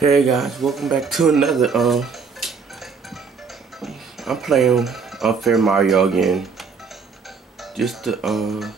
Hey guys, welcome back to another, um, I'm playing Unfair Mario again, just to, um,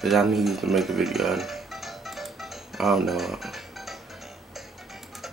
cause I needed to make a video, I don't know,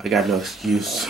I got no excuse,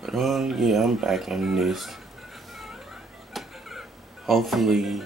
but, um, yeah, I'm back on this, hopefully,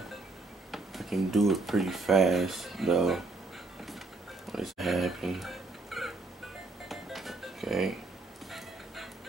I can do it pretty fast, though, when it's happening. Okay.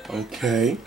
Okay.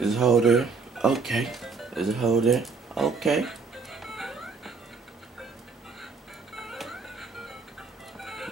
Is it holder? Okay. Is it holder? Okay.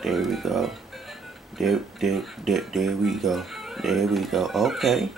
There we go. There, there, there, there we go. There we go. Okay.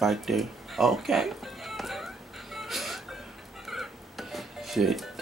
Right there. Okay. Shit.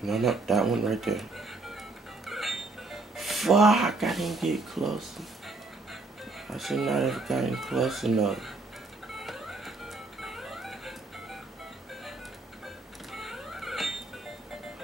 No, no, that one right there. Fuck, I didn't get close. I should not have gotten close enough.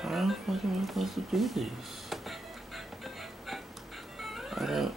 How the fuck am I supposed to do this? I don't...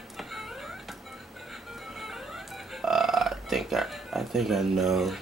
Uh, I think I, I think I know.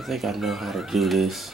I think I know how to do this.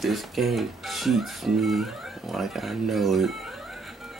This game cheats me like I know it,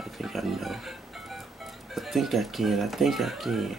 I think I know. I think I can, I think I can.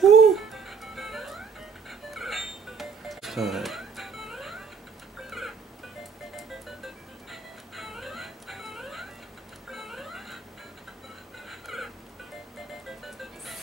Woo! Time.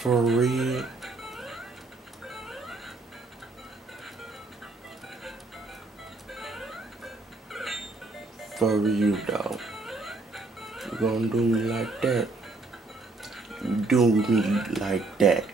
For real. For real though. You gonna do me like that? You do me like that.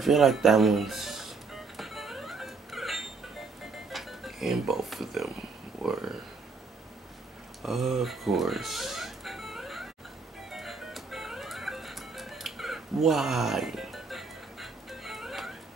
I feel like that one's and both of them were of course. Why?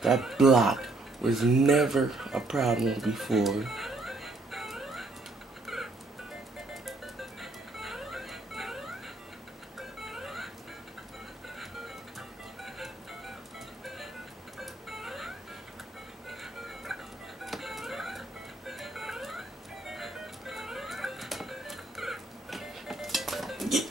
That block was never a problem before.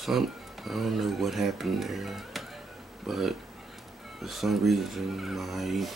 Some I don't know what happened there, but for some reason my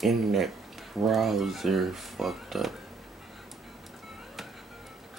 internet browser fucked up.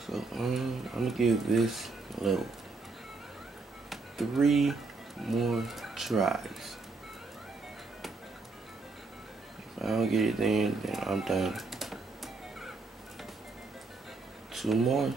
So um I'm gonna give this a little three more tries. If I don't get it then then I'm done. Two more.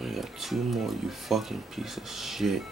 Only got two more, you fucking piece of shit.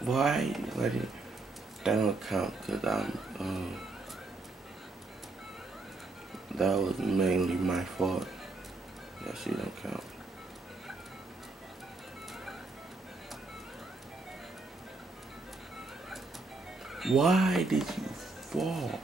Why let it that don't count cause I'm um that was mainly my fault. That shit don't count. Why did you fall?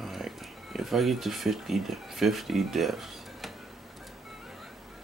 Alright, if I get to 50, de- 50 deaths,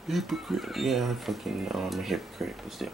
hypocrite, yeah, I'm fucking I'm a hypocrite, but still,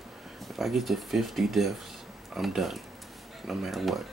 if I get to 50 deaths, I'm done, no matter what.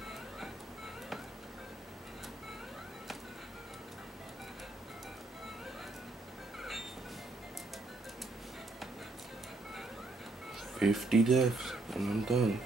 50 deaths and I'm done.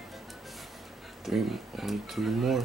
Three, only three more.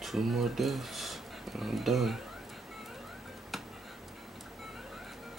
Two more deaths and I'm done.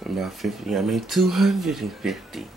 About 50, I made 250.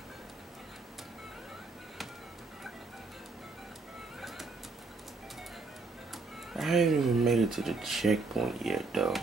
I haven't even made it to the checkpoint yet though.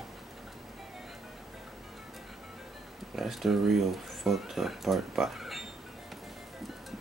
That's the real fucked up part about,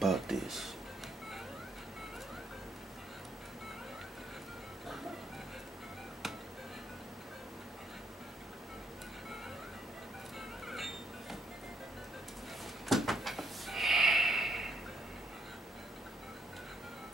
about this.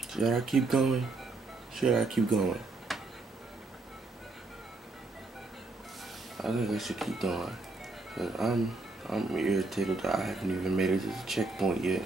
Should I keep going? Should I keep going? I think I should keep going. I'm I'm irritated that I haven't even made it to the checkpoint yet.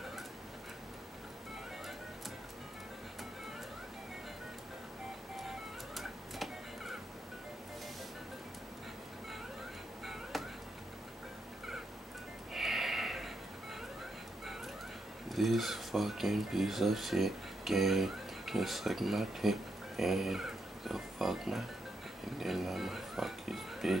This fucking piece of shit game can suck my dick and go fuck my and then I'ma fuck his bitch.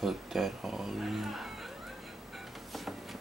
Fuck that on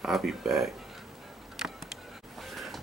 I'll be back.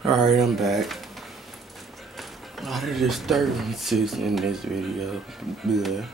Alright, I'm back. A lot of disturbances in this video. Bleh.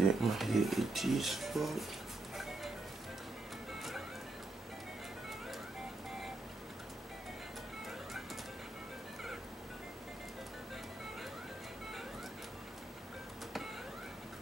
Shit, my head itchy as fuck.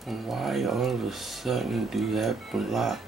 Why all of a sudden do that block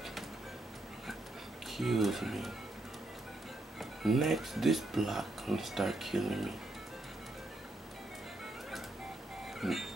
kills me? Next, this block gonna start killing me. Hmm.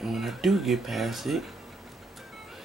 And when I do get past it,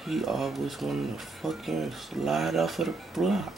he always wanted to fucking slide off of the block.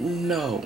No.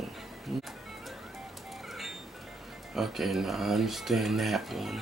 Okay, now I understand that one.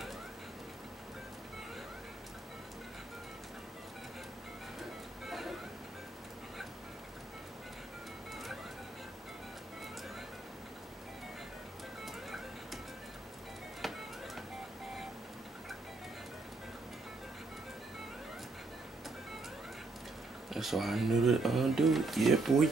That's why I knew to undo it. Yeah, boy.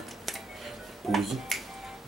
Boy.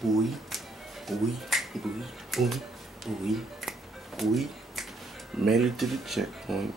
Boy. Boy. Boy. Boy. We, we made it to the checkpoint.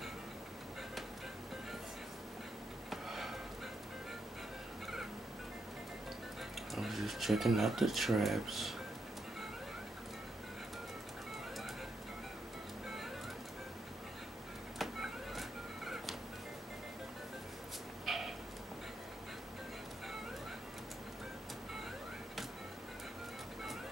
I was just checking out the traps.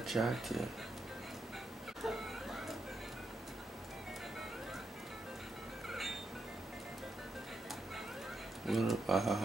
Tried to. What about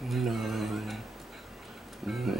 No. No.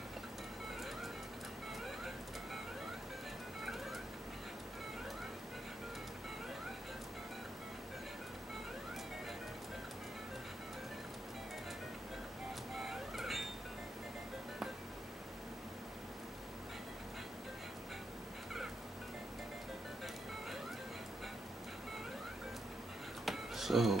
So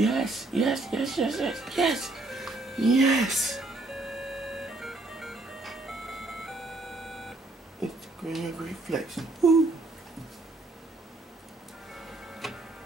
Yes, yes, yes, yes, yes, yes, yes. It's Instagram great flex. Woo.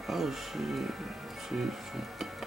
Oh shit, shit, shit.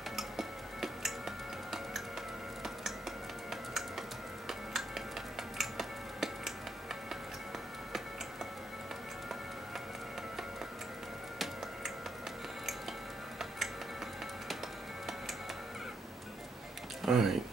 Alright,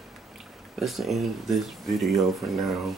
that's the end of this video for now.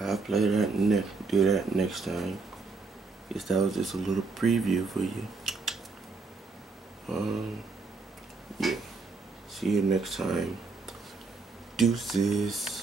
I'll play that next, do that next time. Guess that was just a little preview for you. Um, yeah. See you next time. Deuces.